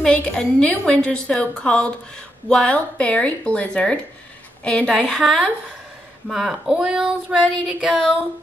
make a new winter soap called Wild Berry Blizzard. And I have my oils ready to go.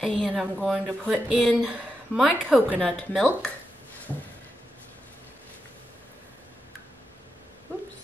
And I'm going to put in my coconut milk. Oops.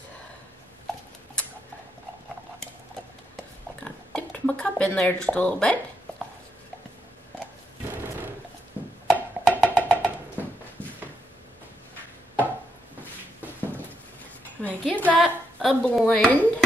Got dipped my cup in there just a little bit. I'm gonna give that a blend.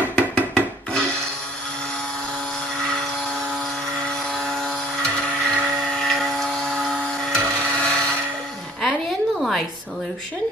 Add in the lye solution.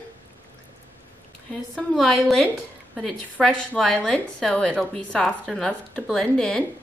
Here's some lye lint, but it's fresh lye lint, so it'll be soft enough to blend in.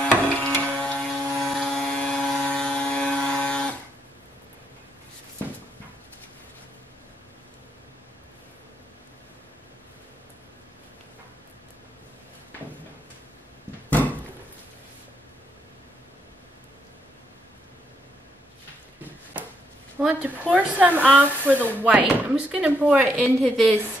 I want to pour some off for the white. I'm just going to pour it into this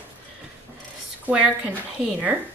square container.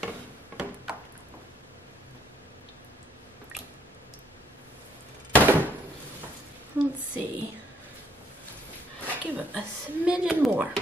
Let's see. Give it a smidgen more.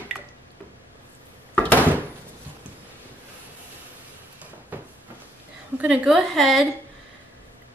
I'm going to go ahead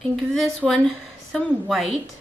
and give this one some white.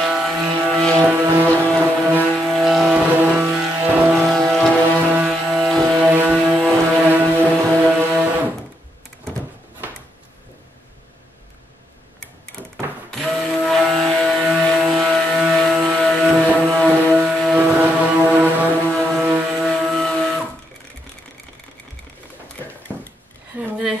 And I'm gonna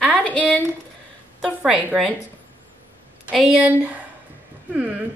add in the fragrance and hmm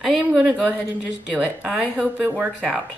I am gonna go ahead and just do it. I hope it works out.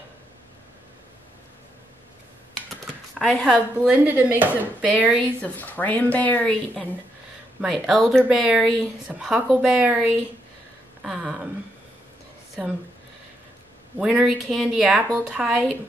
I have blended a mix of berries of cranberry and my elderberry, some huckleberry, um, some wintry candy apple type.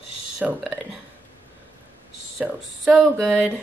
So good. So, so good.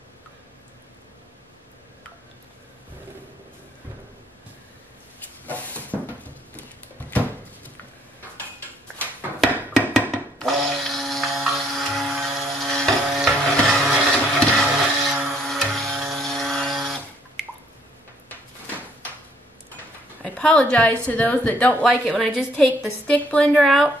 Apologize to those that don't like it when I just take the stick blender out.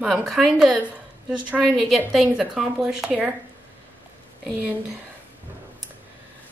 I'm kind of just trying to get things accomplished here. And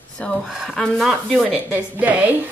so I'm not doing it this day.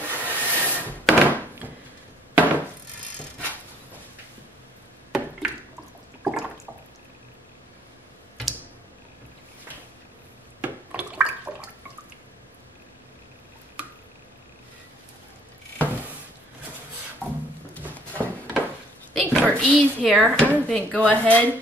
Think for ease here, I think go ahead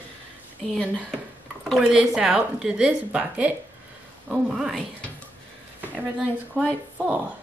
and pour this out into this bucket. Oh my, everything's quite full.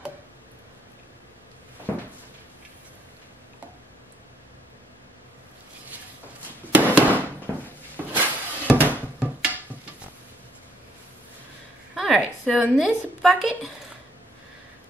All right, so in this bucket,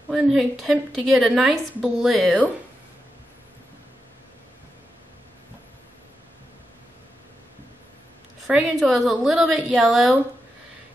I'm going to attempt to get a nice blue. Fragrance oil is a little bit yellow.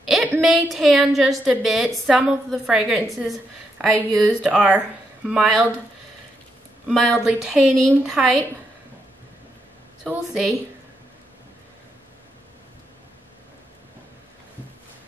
It may tan just a bit. Some of the fragrances I used are mild, mildly tanning type. So we'll see.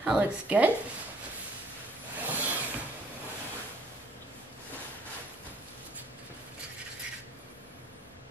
That looks good.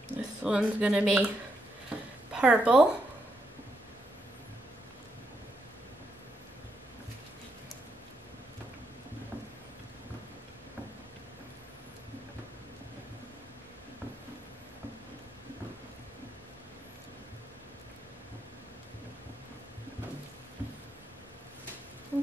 This one's gonna be purple.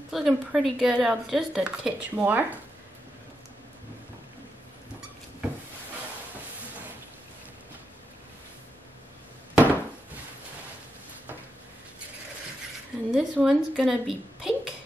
It's looking pretty good. I'll just a titch more. And this one's gonna be pink,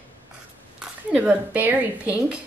kind of a berry pink.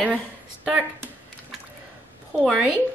I'm gonna start pouring.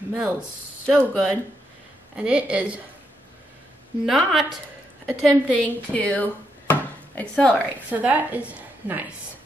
Smells so good and it is not attempting to accelerate so that is nice.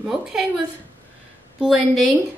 I'm okay with blending.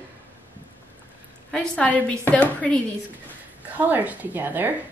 I just thought it'd be so pretty, these colors together.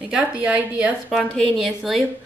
I got the idea spontaneously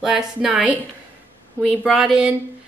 last night. We brought in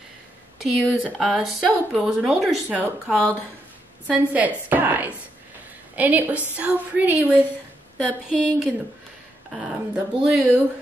to use a soap, it was an older soap called Sunset Skies. And it was so pretty with the pink and the, um, the blue,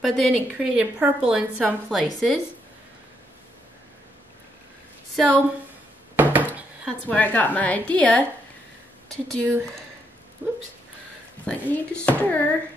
but then it created purple in some places. So that's where I got my idea to do, whoops, it's like I need to stir.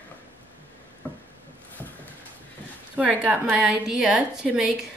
That's where I got my idea to make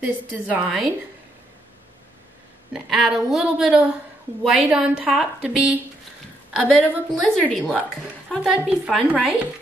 this design. And add a little bit of white on top to be a bit of a blizzardy look. Thought that'd be fun, right?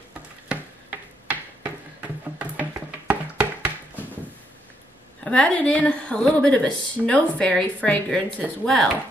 I've added in a little bit of a Snow Fairy fragrance as well.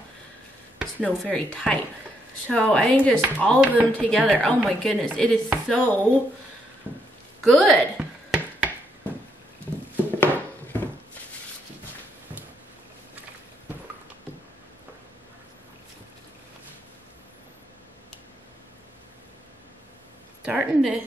Snow Fairy type. So I think just all of them together, oh my goodness, it is so good. Starting to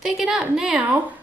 thicken up now.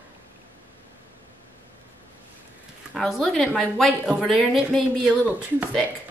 I was looking at my white over there and it may be a little too thick.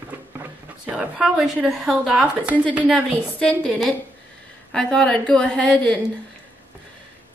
So I probably should have held off, but since it didn't have any scent in it, I thought I'd go ahead and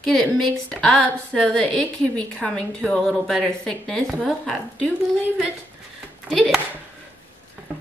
get it mixed up so that it could be coming to a little better thickness. Well, I do believe it did it.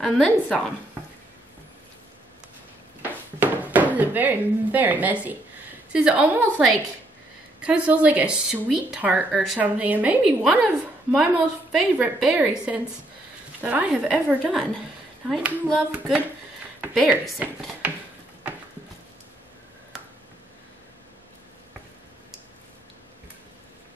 And then some. This is very, very messy. This is almost like Kind of smells like a sweet tart or something. And maybe one of my most favorite berry scents that I have ever done. I do love good berry scent.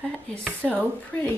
That is so pretty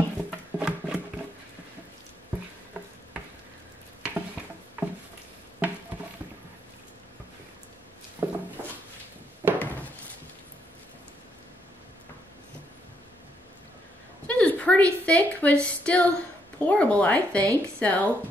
thick, but still pourable, I think. So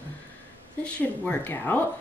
this should work out.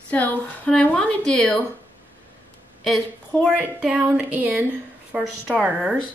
So what I want to do is pour it down in for starters.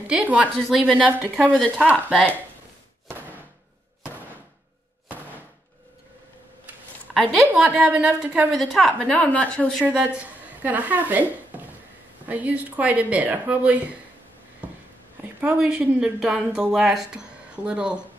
I did want to leave enough to cover the top, but I did want to have enough to cover the top, but now I'm not so sure that's gonna happen. I used quite a bit. I probably, I probably shouldn't have done the last little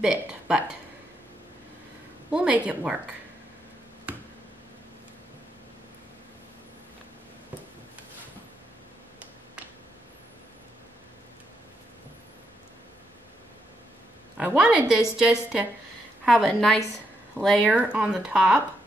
bit, but we'll make it work. Wanted this just to have a nice layer on the top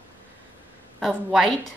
of white,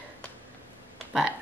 but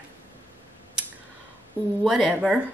whatever.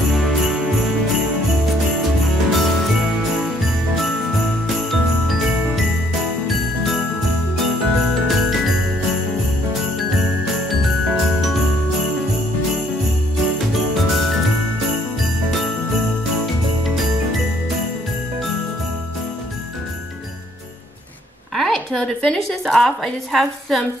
So to finish this off, I just have some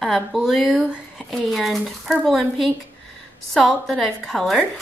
uh, blue and purple and pink salt that I've colored.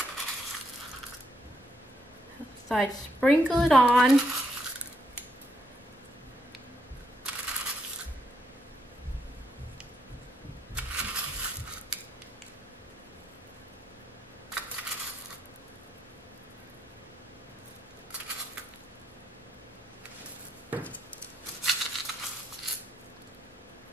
So I sprinkle it on.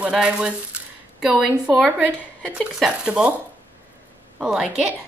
Quite what I was going for, but it's acceptable. I like it.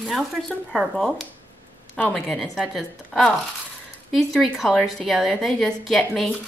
Now for some purple. Oh my goodness, that just, oh. These three colors together, they just get me.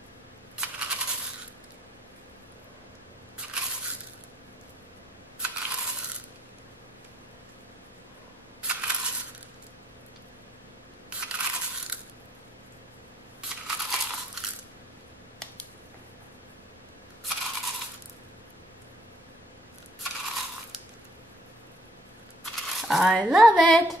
I love it.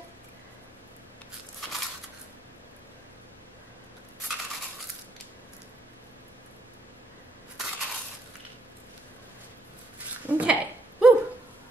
Okay, Whew.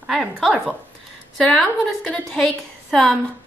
I am colorful. So now I'm just gonna take some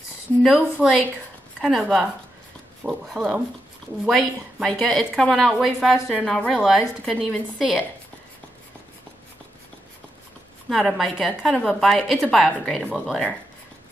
snowflake, kind of a, whoa, hello, white mica. It's coming out way faster than I realized. I couldn't even see it not a mica, kind of a bi, it's a biodegradable glitter.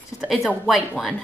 It's just, it's a white one.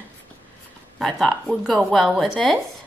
I thought would go well with this.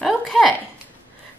Okay,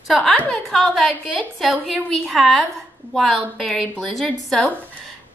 so I'm gonna call that good. So here we have Wild Berry Blizzard soap,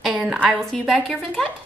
and I will see you back here for the cut.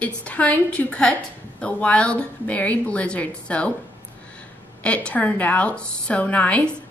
It's time to cut the Wild Berry Blizzard soap. It turned out so nice.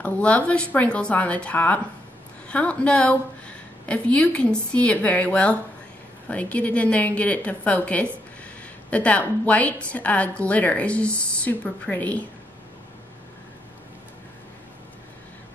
I love the sprinkles on the top. I don't know if you can see it very well. If I get it in there and get it to focus, that that white uh, glitter is just super pretty.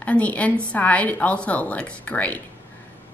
And the inside also looks great.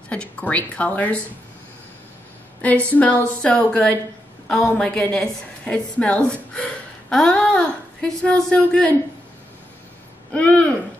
Such great colors. It smells so good. Oh my goodness. It smells, ah, it smells so good. Mmm.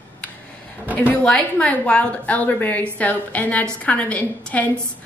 If you like my wild elderberry soap and that's kind of intense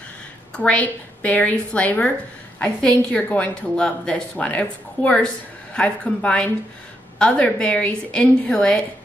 grape berry flavor, I think you're going to love this one. Of course, I've combined other berries into it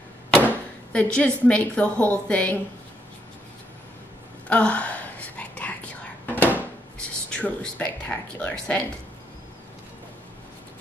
that just make the whole thing oh, spectacular. This is truly spectacular scent.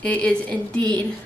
It is indeed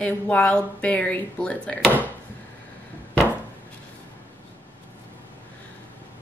a wild berry blizzard.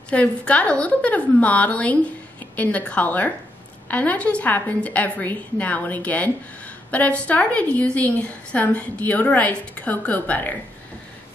So I've got a little bit of mottling in the color and that just happens every now and again. But I've started using some deodorized cocoa butter.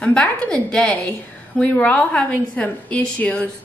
And back in the day, we were all having some issues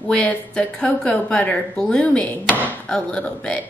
with the cocoa butter blooming a little bit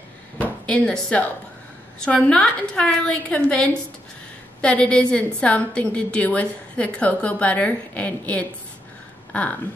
in the soap. So I'm not entirely convinced that it isn't something to do with the cocoa butter and its um,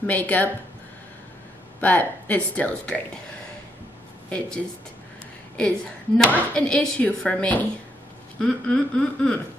makeup, but it still is great. It just is not an issue for me. Mm-mm-mm-mm.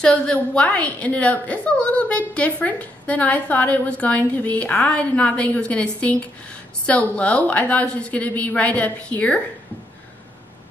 So the white ended up, it's a little bit different than I thought it was going to be. I did not think it was going to sink so low. I thought it was just going to be right up here.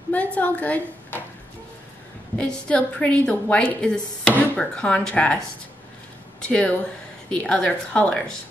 But it's all good. It's still pretty. The white is a super contrast to the other colors.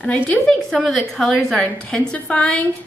And I do think some of the colors are intensifying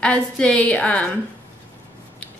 as they um,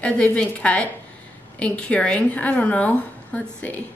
as they've been cut and curing. I don't know. Let's see.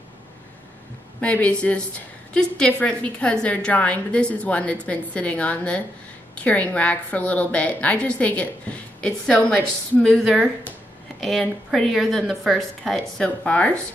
Maybe it's just just different because they're drying, but this is one that's been sitting on the curing rack for a little bit. And I just think it it's so much smoother and prettier than the first cut soap bars.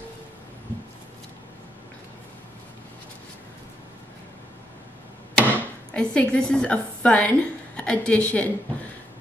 I think this is a fun addition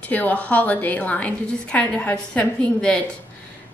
to a holiday line to just kind of have something that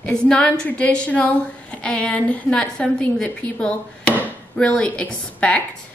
is non-traditional and not something that people really expect.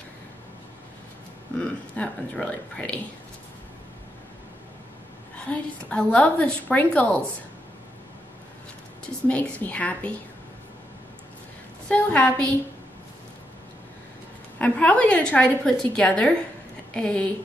Mm, that one's really pretty. I just, I love the sprinkles. Just makes me happy. So happy. I'm probably going to try to put together a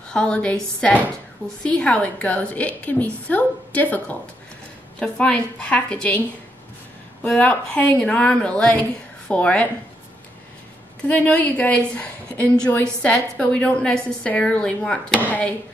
holiday set We'll see how it goes. It can be so difficult to find packaging without paying an arm and a leg for it. Because I know you guys enjoy sets, but we don't necessarily want to pay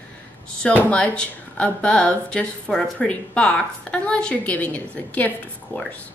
so much above just for a pretty box, unless you're giving it as a gift, of course.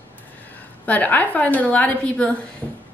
But I find that a lot of people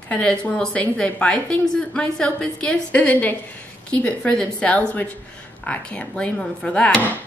kind of, it's one of those things, they buy things, my soap as gifts, and then they keep it for themselves, which I can't blame them for that.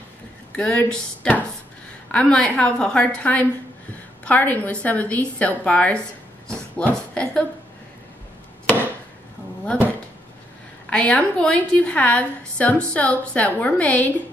Good stuff. I might have a hard time parting with some of these soap bars. Just love them. I love it. I am going to have some soaps that were made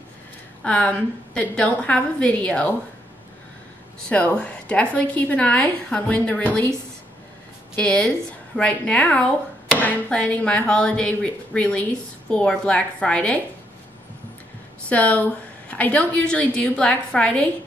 um, that don't have a video. So definitely keep an eye on when the release is. Right now, I'm planning my holiday re release for Black Friday. So I don't usually do Black Friday.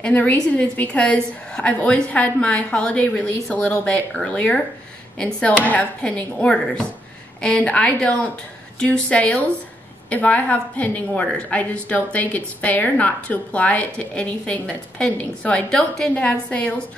And the reason is because I've always had my holiday release a little bit earlier. And so I have pending orders. And I don't do sales if I have pending orders. I just don't think it's fair not to apply it to anything that's pending. So I don't tend to have sales.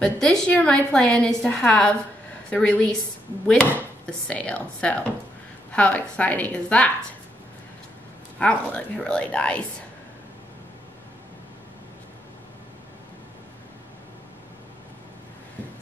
But this year my plan is to have the release with the sale. So how exciting is that? That looks really nice.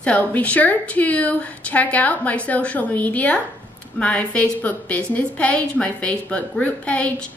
So be sure to check out my social media, my Facebook business page, my Facebook group page.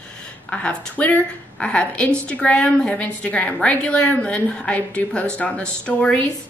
I have Twitter, I have Instagram, I have Instagram regular, and then I do post on the stories.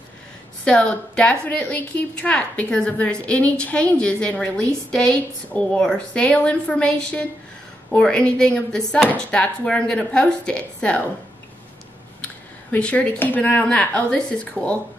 So definitely keep track because if there's any changes in release dates or sale information, or anything of the such, that's where I'm going to post it. So be sure to keep an eye on that. Oh, this is cool.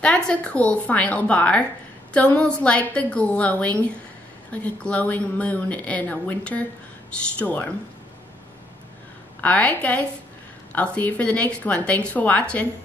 That's a cool final bar. It's almost like the glowing, like a glowing moon in a winter storm. Alright guys, I'll see you for the next one. Thanks for watching.